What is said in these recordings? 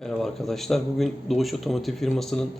Merhaba arkadaşlar. Bugün Doğuş Otomotiv firmasının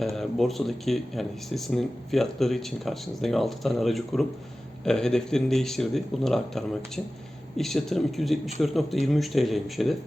e, borsadaki yani hissesinin fiyatları için karşınızdayım. 6 tane aracı kurum e, hedeflerini değiştirdi. Bunları aktarmak için. İş yatırım 274.23 TL'ymiş hedef.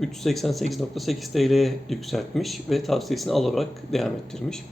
388.8 TL'ye yükseltmiş ve tavsiyesini al olarak devam ettirmiş.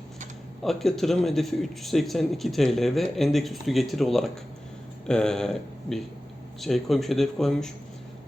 Ak yatırım hedefi 382 TL ve endeks üstü getiri olarak e, bir şey koymuş, hedef koymuş.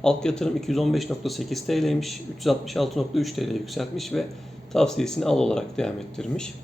Halk yatırım 215.8 TL'ymiş, 366.3 TL yükseltmiş ve tavsiyesini al olarak devam ettirmiş.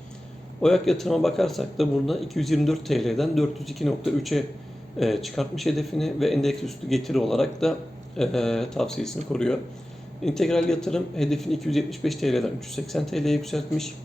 Oyak yatırıma bakarsak da burada 224 TL'den 402.3'e e, çıkartmış hedefini ve endeks üstü getiri olarak da e, tavsiyesini koruyor. İntegral yatırım hedefini 275 TL'den 380 TL'ye yükseltmiş.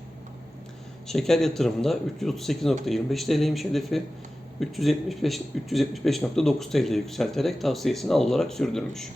Şeker yatırımda 338.25 TL'ymiş hedefi. 375 375.9 TL'ye yükselterek tavsiyesini al olarak sürdürmüş.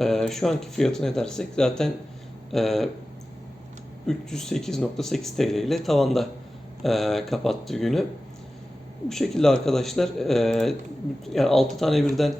Ee, şu anki fiyatı ne dersek zaten e, 308.8 TL ile tavanda e, kapattı günü. Bu şekilde arkadaşlar e, yani 6 tane birden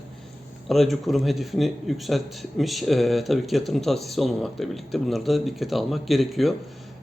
aracı kurum hedefini yükseltmiş. E, tabii ki yatırım tavsiyesi olmamakla birlikte bunları da dikkate almak gerekiyor.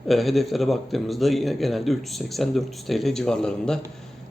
E, hedeflere baktığımızda genelde 380-400 TL civarlarında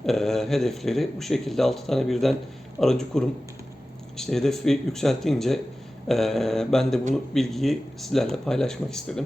e, hedefleri bu şekilde 6 tane birden aracı kurum işte hedefi yükseltince e, ben de bunu bilgiyi sizlerle paylaşmak istedim.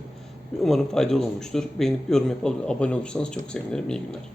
Umarım faydalı olmuştur. Beğenip yorum yapıp abone olursanız çok sevinirim. İyi günler.